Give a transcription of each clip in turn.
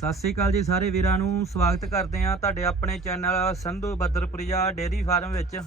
ਸਤਿ ਸ੍ਰੀ ਅਕਾਲ ਜੀ ਸਾਰੇ ਵੀਰਾਂ ਨੂੰ, ਸਵਾਗਤ ਕਰਦੇ ਆ ਤੁਹਾਡੇ ਆਪਣੇ channel Sandhu Baddarpuria dairy farm ਵਿੱਚ।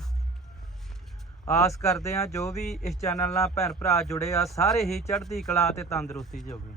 ਆਸ ਕਰਦੇ ਆ ਜੋ ਵੀ ਇਸ ਚੈਨਲ ਨਾਲ ਭੈਣ ਭਰਾ ਜੁੜੇ ਆ, ਸਾਰੇ ਹੀ ਚੜ੍ਹਦੀ ਕਲਾ ਤੇ ਤੰਦਰੁਸਤੀ ਚ ਹੋਵੇ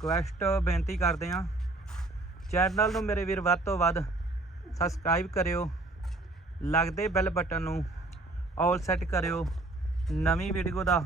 ਕੁਐਸਟ ਬੇਨਤੀ ਕਰਦੇ ਆ ਚੈਨਲ ਨੂੰ ਮੇਰੇ ਵੀਰ ਵੱਧ ਤੋਂ ਵੱਧ ਸਬਸਕ੍ਰਾਈਬ ਕਰਿਓ, ਲੱਗਦੇ ਬੈਲ ਬਟਨ ਨੂੰ ਆਲ ਸੈੱਟ ਕਰਿਓ, ਨਵੀਂ ਵੀਡੀਓ ਦਾ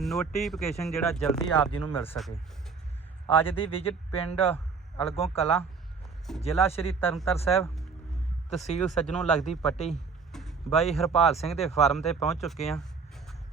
ਨੋਟੀਫਿਕੇਸ਼ਨ ਜਿਹੜਾ ਜਲਦੀ ਆਪ ਜੀ ਨੂੰ ਮਿਲ ਸਕੇ। ਅੱਜ ਦੀ ਵਿਜ਼ਿਟ ਪਿੰਡ ਅਲਗੋਂ ਕਲਾ, ਜ਼ਿਲ੍ਹਾ ਸ਼੍ਰੀ ਤਰਨਤਾਰਨ ਸਾਹਿਬ, ਤਹਿਸੀਲ ਸੱਜਣੋਂ ਲੱਗਦੀ ਪੱਟੀ। ਬਾਈ ਹਰਪਾਲ ਸਿੰਘ ਦੇ ਫਾਰਮ ਤੇ ਪਹੁੰਚ ਚੁੱਕੇ ਆ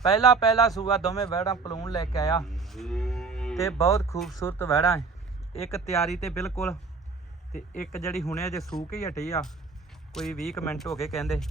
ਪਹਿਲਾ ਪਹਿਲਾ ਸੂਆ ਦੋਵੇਂ ਵਹਿੜਾਂ ਪਲੂਣ ਲੈ ਕੇ ਆਇਆ ਤੇ ਬਹੁਤ ਖੂਬਸੂਰਤ ਵਹਿੜਾਂ ਇੱਕ ਤਿਆਰੀ ਤੇ ਬਿਲਕੁਲ ਤੇ ਇੱਕ ਜਿਹੜੀ ਹੁਣੇ ਅਜੇ ਸੂਕ ਹੀ ਹਟੀ ਆ, ਕੋਈ 20 ਕੁ ਮਿੰਟ ਹੋ ਕੇ ਕਹਿੰਦੇ।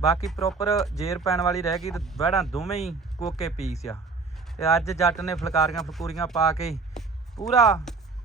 ਬਾਕੀ ਪ੍ਰੋਪਰ ਜੇਰ ਪੈਣ ਵਾਲੀ ਰਹਿ ਗਈ ਤੇ ਵਹਿੜਾਂ ਦੋਵੇਂ ਹੀ ਕੋਕੇ ਪੀਸ ਆ। ਤੇ ਅੱਜ ਜੱਟ ਨੇ ਫਲਕਾਰੀਆਂ ਫਲਕੂਰੀਆਂ ਪਾ ਕੇ ਪੂਰਾ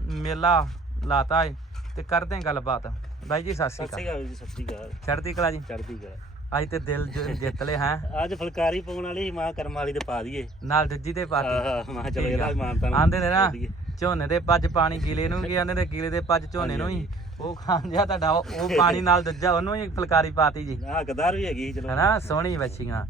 ਮੇਲਾ ਲਾਤਾ ਏ ਤੇ ਕਰਦੇ ਆਂ ਗੱਲਬਾਤ। ਬਾਈ ਜੀ ਸਤਿ ਸ਼੍ਰੀ ਅਕਾਲ। ਅਕਾਲ ਜੀ ਸ਼੍ਰੀ ਅਕਾਲ। ਚੜ੍ਹਦੀ ਕਲਾ ਜੀ। ਚੜ੍ਹਦੀ ਕਲਾ। ਅੱਜ ਤੇ ਦਿਲ ਜ- ਜਿੱਤ ਲਏ ਹੈ। ਅੱਜ ਫੁਲਕਾਰੀ ਪਾਉਣ ਵਾਲੀ ਮਾਂ ਕਰਮ ਵਾਲੀ ਦੇ ਪਾ ਦਈਏ। ਨਾਲ ਦੂਜੀ ਤੇ ਪਾਤੀ ਆਹ ਮਾਂ ਚਲੋ। ਇਹਦਾ ਆਂਦੇ ਨੇ ਨਾ ਝੋਨੇ ਦੇ ਪੱਜ ਪਾਣੀ ਕੀਲੇ ਨੂੰ ਕੀ ਆਂਦੇ ਨੇ ਕੀਲੇ ਦੇ ਪੱਜ ਝੋਨੇ ਨੂੰ ਹੀ ਉਹ ਖਾਂਦਿਆ ਤੁਹਾਡਾ ਉਹ ਉਹ ਪਾਣੀ ਨਾਲ ਦੂਜਾ ਉਹਨੂੰ ਹੀ ਫਲਕਾਰੀ ਪਾਤੀ ਜੀ। ਆਹ ਗਦਾਰ ਵੀ ਹੈਗੀ ਸੀ ਚਲੋ। ਹੈਨਾ ਸੋਹਣੀ ਬੱਚੀਆਂ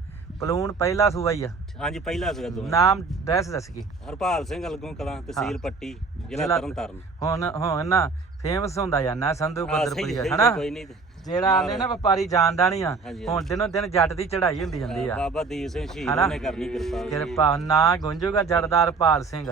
ਪਲੂਣ ਪਹਿਲਾ ਸੂਆ ਹੀ ਆ। ਹਾਂਜੀ ਪਹਿਲਾ ਸੀਗਾ ਦੋ ਨਾਮ ਡਰੈਸ ਦੱਸ ਕੀ? ਹਰਪਾਲ ਸਿੰਘ ਅਲਗੋਂ ਕਲਾਂ ਤਹਿਸੀਲ ਪੱਟੀ ਜ਼ਿਲ੍ਹਾ ਤਰਨਤਾਰਨ। ਹੁਣ ਹੁਣ ਨਾ ਫੇਮਸ ਹੁੰਦਾ ਜਾਂਦਾ ਸੰਧੂ ਬੱਦਰਪੁਰੀਆ ਹਨਾ? ਕੋਈ ਨਹੀਂ। ਜਿਹੜਾ ਆਂਦੇ ਨਾ ਵਪਾਰੀ ਜਾਣਦਾ ਨਹੀਂ ਆ ਹੁਣ ਦਿਨੋਂ ਦਿਨ ਜੱਟ ਦੀ ਚੜ੍ਹਾਈ ਹੁੰਦੀ ਜਾਂਦੀ ਆ। ਬਾਬਾ ਦੀਪ ਸਿੰਘ ਸ਼ਹੀਦ? ਨੇ ਕਰਨੀ ਕਿਰਪਾ ਕਿਰਪਾ ਨਾ ਗੁੰਜੂਗਾ ਜੜਦਾਰ ਪਾਲ ਸਿੰਘ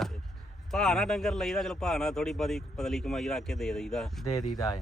ਭਾਣਾ ਡੰਗਰ ਲਈਦਾ ਚਲੋ ਭਾਣਾ ਥੋੜੀ ਬਦੀ ਪਤਲੀ ਕਮਾਈ ਰੱਖ ਕੇ ਦੇ ਦਈਦਾ। ਦੇ ਦੀਦਾ ਏ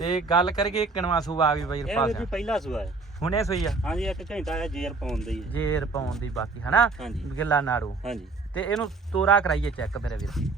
ਤੇ ਗੱਲ ਕਰੀਏ ਕਿਣਵਾ ਸੂਆ ਆ ਗਈ ਬਈ ਇਹ ਰਪਾਲ ਵੀ ਜੀ ਸਿੰਘ ਪਹਿਲਾ ਸੂਆ ਹੈ। ਹੁਣੇ ਸੂਈ ਆ। ਹਾਂਜੀ ਇੱਕ ਘੰਟਾ ਹੈ ਜੇਰ ਪਾਉਣ ਦੀ ਹੈ। ਜੇਰ ਪਾਉਣ ਦੀ ਬਾਕੀ ਹਨਾ? ਹਾਂਜੀ। ਗਿੱਲਾ ਨਾੜੂ। ਹਾਂਜੀ। ਤੇ ਇਹਨੂੰ ਤੋਰਾ ਕਰਾਈਏ ਚੈੱਕ ਮੇਰੇ ਵੀਰ।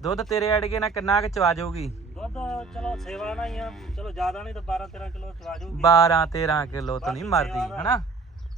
ਦੁੱਧ ਤੇਰੇ ਅੜਗੇ ਨਾ ਕਿੰਨਾ ਕੁ ਚਵਾ ਜਾਊਗੀ? ਦੁੱਧ ਚਲੋ ਸੇਵਾ ਨਾਲ ਹੀ ਆ। ਚਲੋ ਜ਼ਿਆਦਾ ਨਹੀਂ ਤਾਂ 12 13 ਕਿਲੋ ਚਵਾ ਜੂਗੀ 12 13 ਕਿਲੋ ਤੋਂ ਨਹੀਂ ਮਰਦੀ ਹਨਾ?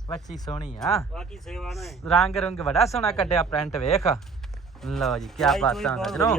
ਬੱਚੀ ਸੋਹਣੀ ਆ। ਬਾਕੀ ਸੇਵਾ ਨਾਲ ਹੈ। ਰੰਗ ਰੰਗ ਬੜਾ ਸੋਹਣਾ ਕੱਢਿਆ ਪ੍ਰਿੰਟ ਵੇਖ। ਲਓ ਜੀ ਕੀ ਬਾਤਾਂ ਸਜਣੋ।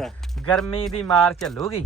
ਗਰਮੀ ਦੀ ਮਾਰ ਚੱਲੂਗੀ।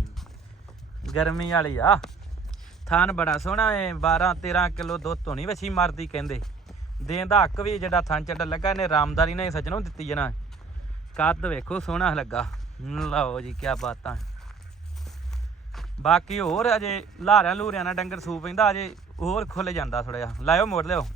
ਗਰਮੀ ਵਾਲੀ ਆ। ਥਾਨ ਬੜਾ ਸੋਹਣਾ ਏ 12 13 ਕਿਲੋ ਦੁੱਧ ਤੋਂ ਨਹੀਂ ਵਛੀ ਮਰਦੀ ਕਹਿੰਦੇ। ਦੇਣ ਦਾ ਹੱਕ ਵੀ ਜਿਹੜਾ ਥਾਨ ਚੱਡ ਲੱਗਾ ਨੇ ਰਾਮਦਾਰੀ ਨੇ ਸਜਣੋ ਦਿੱਤੀ ਜਨਾ ਕੱਦ ਵੇਖੋ ਸੋਹਣਾ ਲੱਗਾ। ਲਓ ਜੀ ਕੀ ਬਾਤਾਂ। ਬਾਕੀ ਹੋਰ ਅਜੇ ਲਾਰਿਆਂ ਲੂਰਿਆਂ ਨਾਲ ਡੰਗਰ ਸੂ ਪੈਂਦਾ ਅਜੇ ਹੋਰ ਖੁੱਲ ਜਾਂਦਾ ਥੋੜਾ ਜਿਹਾ। ਲਾਇਓ ਮੋੜ ਲਿਓ।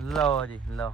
ਲਓ ਜੀ ਲਓ।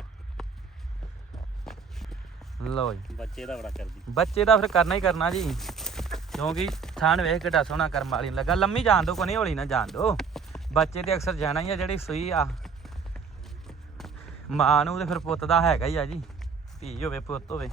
ਲਓ ਜੀ। ਬੱਚੇ ਦਾ ਬੜਾ ਕਰਦੀ। ਬੱਚੇ ਦਾ ਫਿਰ ਕਰਨਾ ਹੀ ਕਰਨਾ ਜੀ। ਕਿਉਂਕਿ ਥਾਣ ਵੇਖ ਕਿੱਡਾ ਸੋਹਣਾ ਕਰਮ ਵਾਲੀ ਨੂੰ ਲੱਗਾ। ਲੰਮੀ ਜਾਣ ਦੋ ਕੋਈ ਹੌਲੀ ਨਾ ਜਾਣ ਦੋ ਬੱਚੇ ਤੇ ਅਕਸਰ ਜਾਣਾ ਹੀ ਆ, ਜਿਹੜੀ ਸੂਈ ਆ। ਮਾਂ ਨੂੰ ਤੇ ਫਿਰ ਪੁੱਤ ਦਾ ਹੈਗਾ ਹੀ ਆ ਜੀ, ਧੀ ਹੋਵੇ, ਪੁੱਤ ਹੋਵੇ।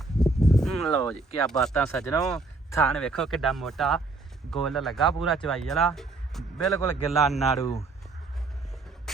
ਲਓ ਜੀ ਕੀ ਬਾਤਾਂ ਸੱਜਣੋ। ਥਾਣ ਵੇਖੋ ਕਿੱਡਾ ਮੋਟਾ। ਗੋਲ ਲੱਗਾ ਪੂਰਾ ਚਵਾਈ ਵਾਲਾ। ਬਿਲਕੁਲ ਗਿੱਲਾ ਨਾੜੂ।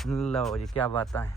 ਲਓ ਜੀ ਕੀ ਬਾਤਾਂ। ਹੈ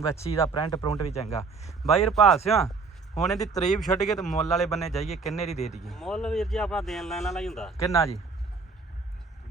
ਬੱਚੀ ਦਾ ਪ੍ਰਿੰਟ ਪ੍ਰਿੰਟ ਵੀ ਚੰਗਾ। ਬਾਈ ਰਪਾਲ ਸਿਆ ਹੁਣ ਇਹਦੀ ਤਰੀਫ ਛੱਡ ਕੇ ਤੇ ਮੁੱਲ ਵਾਲੇ ਬੰਨੇ ਜਾਈਏ ਕਿੰਨੇ ਦੀ ਦੇ ਦਈਏ? ਮੁੱਲ ਵੀਰ ਜੀ ਆਪਣਾ ਦੇਣ ਲੈਣ ਵਾਲਾ ਹੀ ਹੁੰਦਾ। ਕਿੰਨਾ ਜੀ?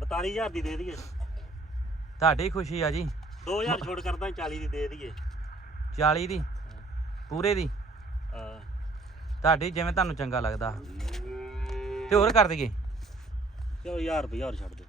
42000 ਦੀ ਦੇ ਦਈਏ। ਤੁਹਾਡੀ ਖੁਸ਼ੀ ਆ ਜੀ। 2000 ਛੋੜ ਕਰਦਾ 40 ਦੀ ਦੇ ਦਈਏ। 40 ਦੀ? ਪੂਰੇ ਦੀ? ਹਾਂ। ਤੁਹਾਡੀ ਜਿਵੇਂ ਤੁਹਾਨੂੰ ਚੰਗਾ ਲੱਗਦਾ। ਤੇ ਹੋਰ ਕਰ ਦਈਏ? ਚਲੋ 1000 ਰੁਪਏ ਹੋਰ ਛੱਡ ਦੇ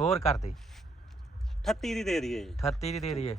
ਹੋਰ ਕਰ ਦੇ 38 ਦੀ ਦੇ ਦਈਏ। 38 ਦੀ ਦੇ ਦਈਏ।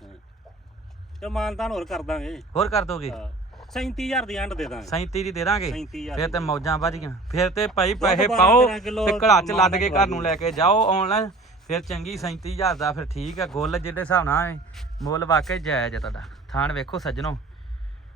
ਤੇ ਮਾਨਤਾਨ ਹੋਰ ਕਰ ਦਾਂਗੇ। ਹੋਰ ਕਰ ਦੋਗੇ? ਹਾਂ। 37000 ਦੀ ਐਂਡ ਦੇ ਦਾਂਗੇ। 37 ਦੀ ਦੇ ਦਾਂਗੇ। 37000 ਫਿਰ ਤੇ ਮੌਜਾਂ ਵੱਜ ਗਈਆਂ। ਫਿਰ ਤੇ ਭਾਈ ਪੈਸੇ ਬਾਰਾਂ ਪਾਓ ਤੇਰਾਂ ਕਿੱਲੋ ਤੇ ਘੜਾ ਚ ਲੱਦ ਮਾਂ ਕੇ ਦਾ ਘਰ ਨੂੰ ਲੈ ਕੇ ਜਾਓ ਆਨਲਾਈਨ ਫਿਰ ਚੰਗੀ 37000 ਦਾ ਫਿਰ ਠੀਕ ਹੈ ਗੁੱਲ ਜਿਹੜੇ ਹਿਸਾਬ ਨਾਲ ਹੈ ਮੁੱਲ ਵਾਕਈ ਜਾਇਜ਼ ਹੈ ਤੁਹਾਡਾ। ਥਾਣ ਵੇਖੋ ਸੱਜਣੋ।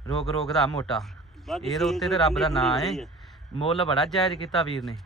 ਰੋਗ ਰੋਗ ਦਾ ਮੋਟਾ। ਬਾਕੀ ਇਹਦੇ ਉੱਤੇ ਤੇ ਰੱਬ ਦਾ ਨਾਂ ਹੈ ਮੁੱਲ ਬੜਾ ਜਾਇਜ਼ ਕੀਤਾ ਵੀਰ ਨੇ।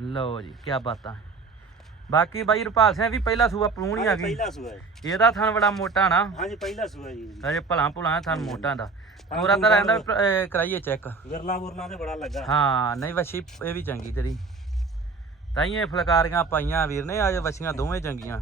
ਲਓ ਜੀ ਕੀ ਬਾਤਾਂ। ਬਾਕੀ ਬਾਈ ਰੁਪਾਲ ਸਿੰਘ ਵੀ ਪਹਿਲਾ ਸੂਆ ਪਲੂਣੀ ਆ ਹਾਂਜੀ, ਗਈ। ਪਹਿਲਾ ਸੂਆ ਹੈ। ਇਹਦਾ ਥਣ ਬੜਾ ਮੋਟਾ ਨਾ। ਹਾਂਜੀ ਪਹਿਲਾ ਸੂਆ ਜੀ। ਅਜੇ ਭਲਾ ਭੁਲਾ ਥਣ ਮੋਟਾ ਦਾ। ਪੂਰਾ ਤਾਂ ਰਹਿੰਦਾ ਅਹ, ਕਰਾਈਏ ਚੈੱਕ ਵਿਰਲਾ ਵੁਰਲਾ ਤੇ ਬੜਾ ਲੱਗਾ। ਹਾਂ ਨਹੀਂ ਵਛੀ ਇਹ ਵੀ ਚੰਗੀ ਤੇਰੀ। ਤਾਈਏ ਫਲਕਾਰੀਆਂ ਪਾਈਆਂ ਵੀਰ ਨੇ ਅੱਜ ਵਛੀਆਂ ਦੋਵੇਂ ਚੰਗੀਆਂ।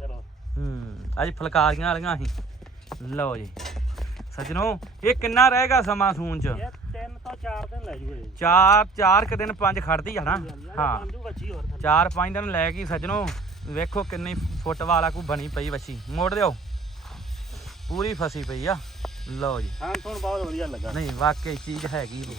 ਚਲੋ। ਹੂੰ ਅੱਜ ਫਲਕਾਰੀਆਂ ਵਾਲੀਆਂ ਸੀ। ਲਓ ਜੀ। ਸੱਜਣੋ ਇਹ ਕਿੰਨਾ ਰਹੇਗਾ ਸਮਾਂ ਸੂਨ ਚ? ਤੋਂ ਚਾਰ ਦਿਨ ਲੈ ਜੂਏ ਚਾਰ ਚਾਰ ਕੁ ਦਿਨ ਪੰਜ ਖੜਦੀ ਆ ਨਾ? ਹਾਂ। ਪੰਜੂ ਬੱਚੀ ਹੋਰ ਥੱਲੇ। ਚਾਰ ਪੰਜ ਦਿਨ ਲੈ ਗਈ ਸੱਜਣੋ। ਵੇਖੋ ਕਿੰਨੀ ਫੁੱਟ ਵਾਲਾ ਕੋ ਬਣੀ ਪਈ ਵਛੀ। ਮੋੜ ਦਿਓ। ਪੂਰੀ ਫਸੀ ਪਈ ਆ। ਲਓ ਜੀ। ਹਾਂ ਤੁਹਾਨੂੰ ਬਹੁਤ ਵਧੀਆ ਲੱਗਾ। ਨਹੀਂ ਵਾਕਈ ਚੀਜ਼ ਹੈਗੀ ਉਹ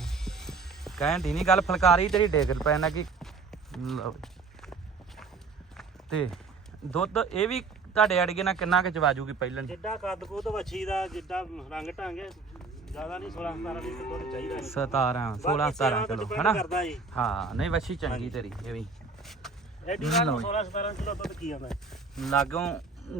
ਕਹਿਣ ਦੀ ਨਹੀਂ ਗੱਲ ਫਲਕਾਰੀ ਤੇਰੀ ਡੇਗਰ ਪੈਣਾ ਕਿ ਲਓ। ਜੀ। ਤੇ ਦੁੱਧ ਇਹ ਵੀ ਤੁਹਾਡੇ ਅੜਗੇ ਨਾਲ ਕਿੰਨਾ ਕੁ ਚਵਾਜੂਗੀ ਪਹਿਲਾਂ? ਜਿੱਡਾ ਕੱਦ ਕੁੱਦ ਵੱਛੀ ਦਾ ਜਿੱਡਾ ਰੰਗ ਢੰਗ ਜ਼ਿਆਦਾ ਨਹੀਂ 16 17 ਲੀਟਰ ਦੁੱਧ ਚਾਹੀਦਾ ਇਹਨੂੰ। 17 16 ਬਾਕੀ 17 ਸੇਵਾ ਤੇ ਕਿਲੋ ਹਨਾ? ਹਾਂ ਨਹੀਂ ਵੱਛੀ ਚੰਗੀ ਤੇਰੀ ਇਹ ਵੀ। ਐਡੀ ਨਾਲ ਲਓ ਜੀ। 16 17 ਕਿਲੋ ਦੁੱਧ ਕੀ ਆਉਂਦਾ? ਲਾਗੋਂ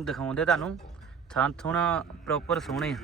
ਦਿਖਾਉਂਦੇ ਤੁਹਾਨੂੰ ਥਾਂ ਥੋਣਾ ਪ੍ਰੋਪਰ ਸੋਹਣੇ।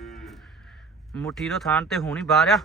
ਮੁੱਠੀ ਤੋਂ ਥਾਂ ਤੇ ਹੋਣੀ ਬਾਹਰ ਆ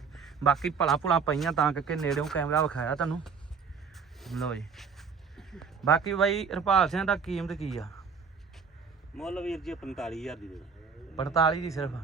ਬਾਕੀ ਭਲਾ ਭੁਲਾ ਪਈਆਂ ਤਾਂ ਕਰਕੇ ਨੇੜਿਓਂ ਕੈਮਰਾ ਵਿਖਾਇਆ ਤੁਹਾਨੂੰ। ਲਓ ਜੀ। ਬਾਕੀ ਬਾਈ ਰਪਾਲ ਸਿੰਘ ਦਾ ਕੀਮਤ ਕੀ ਆ? ਮੁੱਲ ਵੀਰ ਜੀ 45000 ਦੀ ਦੇ ਦਾਂ 45 ਦੀ ਸਿਰਫ?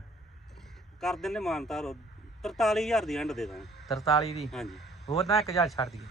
ਕਰ ਦਿੰਨੇ ਮਾਨਤਾਰ 43000 ਦੀ ਐਂਡ ਦੇ ਦਾਂ 43 ਦੀ? ਹਾਂਜੀ। ਹੋਰ ਨਾ 1000 ਛੱਡ ਦਈਏ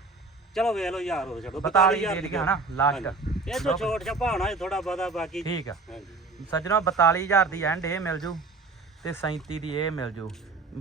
ਚਲੋ ਵੇਖ ਲਓ ਯਾਰ ਹੋ ਛੱਡੋ। 42 ਦੇ ਦਈਏ ਹਨਾ ਲਾਸਟ ਹਾਂਜੀ। ਇਹ ਤੋਂ ਛੋਟ ਛਪਾਉਣਾ ਥੋੜਾ ਬਹੁਤਾ ਬਾਕੀ। ਠੀਕ ਆ। ਹਾਂਜੀ। ਸੱਜਣਾ 42000 ਦੀ ਐਂਡ ਇਹ ਮਿਲ ਜੂ ਤੇ 37 ਦੀ ਇਹ ਮਿਲ ਜੂ।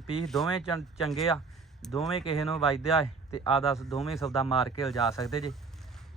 ਪੀਸ ਦੋਵੇਂ ਚੰ- ਚੰਗੇ ਆ। ਦੋਵੇਂ ਕਿਸੇ ਨੂੰ ਵੱਜਦੇ ਆ ਤੇ ਆਦਾ ਦੋਵੇਂ ਸੌਦਾ ਮਾਰ ਕੇ ਲਿਜਾ ਸਕਦੇ ਜੇ।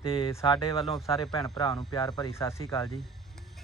ਤੇ ਸਾਡੇ ਵੱਲੋਂ ਸਾਰੇ ਭੈਣ ਭਰਾ ਨੂੰ ਪਿਆਰ ਭਰੀ ਸਤਿ ਸ੍ਰੀ ਅਕਾਲ ਜੀ।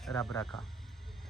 ਰੱਬ ਰਾਖਾ।